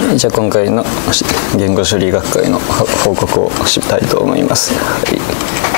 じゃあ今回の言語処理学会の報告をしたいと思います。は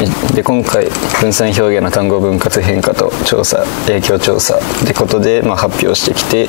い、で今回分散表現の単語分割変化と調査影響調査ってことで、まあ、発表してきて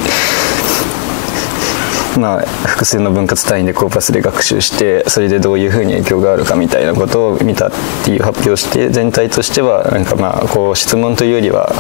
まあ、複数の分割単位でコーパスで学習してそれでどういうふうに影響があるかみたいなことを見たっていう発表をして全体としてはなんかまあこう質問というよりは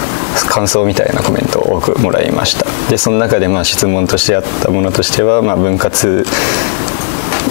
感想みたいなコメントを多くもらいました。でその中でまあ質問としてあったものとしては、まあ、分割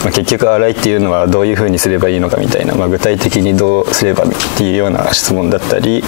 まあ、結局洗いっていうのはどういうふうにすればいいのかみたいな、まあ、具体的にどうすればっていうような質問だったり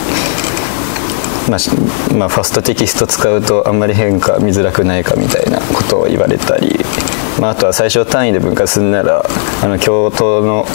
まあ、まあ、ファストテキスト使うとあんまり変化見づらくないかみたいなことを言われたり、まあ、あとは最小単位で分割するならあの京都の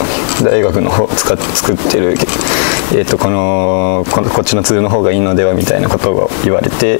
大学の方使作ってる、えー、とこのこっちのツールの方がいいのではみたいなことを言われて。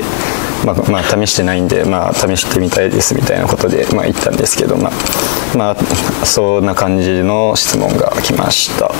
まあ、まあ、試してないんで、まあ、試してみたいですみたいなことで、まあ、言ったんですけど、まあ、まあ、そんな感じの質問が来ました。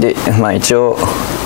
で、まあ、一応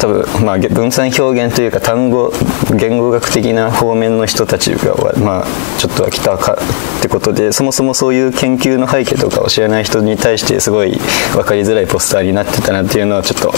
多分、まあ、分散表現というか単語言語学的な方面の人たちが、まあ、ちょっとは来たかってことでそもそもそういう研究の背景とかを知らない人に対してすごい分かりづらいポスターになってたなっていうのはちょっと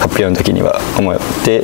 発表の時には思って、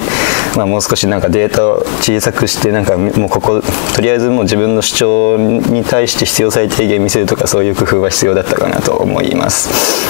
まあ、もう少しなんかデータを小さくしてなんかもうこことりあえずもう自分の主張に対して必要最低限見せるとかそういう工夫は必要だったかなと思います。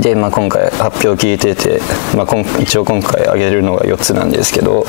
で、まあ、今回発表を聞いてて、まあ今、一応今回挙げるのが4つなんですけど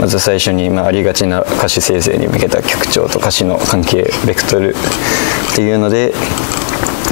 まず最初に、まあ、ありがちな歌詞生成に向けた曲調と歌詞の関係ベクトルっていうので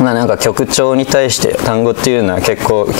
まあ、なんか曲調に対して単語っていうのは結構同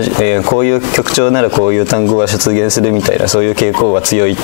じ、えー、こういう曲調ならこういう単語が出現するみたいなそういう傾向は強いっ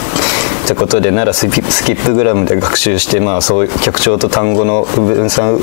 てことでならスキップグラムで学習して、まあ、そういう曲調と単語の分散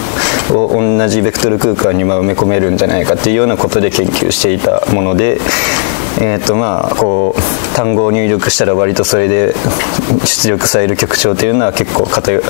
を同じベクトル空間にま埋め込めるんじゃないかっていうようなことで研究していたもので。えーとまあ、こう単語を入力したら割とそれで出力される曲調というのは結構偏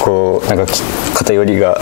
こうなんか偏りが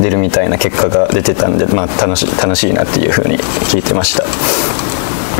出るみたいな結果が出てたんで、まあ、楽し楽しいなっていうふうに聞いてました。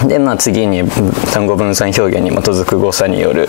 で、まあ、次に単語分散表現に基づく誤差による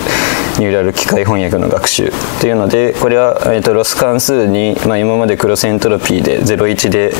ニューラル機械翻訳の学習というのでこれは、えーと、ロス関数に、まあ、今までクロスエントロピーで01で、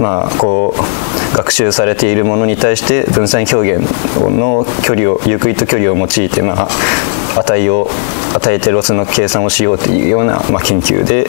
まあ、こう学習されているものに対して分散表現の距離をユークリッド距離を用いて、まあ、値を与えてロスの計算をしようというような、まあ、研究で。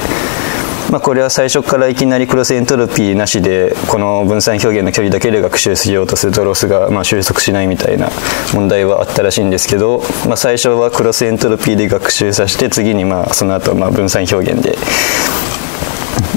まあ、これは最初からいきなりクロスエントロピーなしでこの分散表現の距離だけで学習しようとするとロスがま収束しないみたいな問題はあったらしいんですけど、まあ、最初はクロスエントロピーで学習させて次にまあその後まあ分散表現で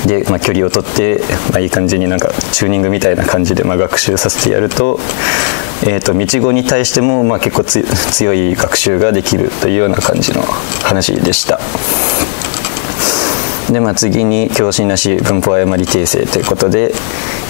で、まあ、距離を取って、まあ、いい感じになんかチューニングみたいな感じでまあ学習させてやると,、えー、と道語に対してもまあ結構強い学習ができるというような感じの話でした。で、まあ、次に教師なし分布誤り訂正ということで、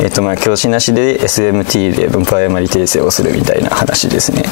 えーとまあ、教師なしで SMT で分布誤り訂正をするみたいな話ですね。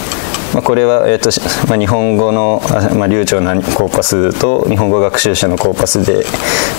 まあ、これは、えーとまあ、日本語の、まあ、流暢なコーパスと日本語学習者のコーパスで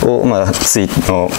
を、まあ、ツイの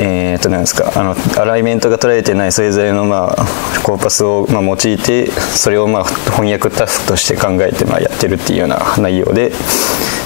えー、となんですかあのアライメントが取られてないそれぞれの、まあ、コーパスを、まあ、用いてそれを、まあ、翻訳タスクとして考えて、まあ、やってるっていうような内容で、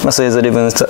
まあ、それぞれ分散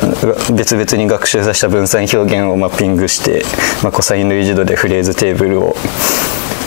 別々に学習させた分散表現をマッピングして、まあ、コサイン類似度でフレーズテーブルを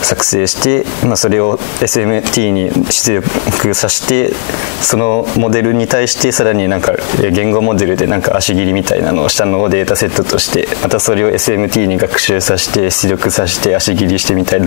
作成して、まあ、それを SMT に出力させてそのモデルに対してさらになんか言語モデルでなんか足切りみたいなのをしたのをデータセットとしてまたそれを SMT に学習させて出力させて足切りしてみたい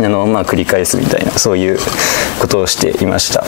なのをまあ繰り返すみたいなそういうことをしていました。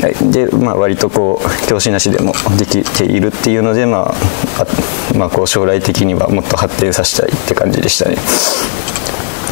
はい、で、まあ、割とこう教師なしでもできているっていうので、まあ、まあ、こう将来的にはもっと発展させたいって感じでしたね。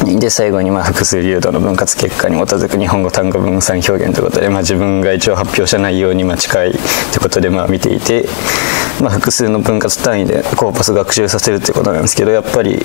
で最後にまあ複数流動の分割結果に基づく日本語単語分散表現ということで、まあ、自分が一応発表した内容にまあ近いということでまあ見ていて、まあ、複数の分割単位でコーパス学習させるということなんですけどやっぱり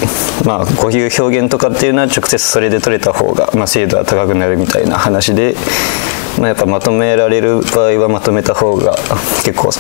まあこういう表現とかっていうのは直接それで取れた方がまあ精度は高くなるみたいな話で。まあ、やっぱまとめられる場合はまとめた方が結構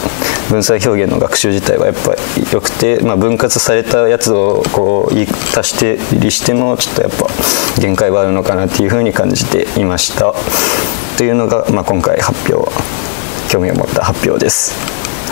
分散表現の学習自体はやっぱり良くて、まあ、分割されたやつをこう足してりしてもちょっとやっぱ限界はあるのかなっていうふうに感じていましたというのが、まあ、今回発表興味を持った発表です。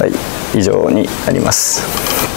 はい、以上になります。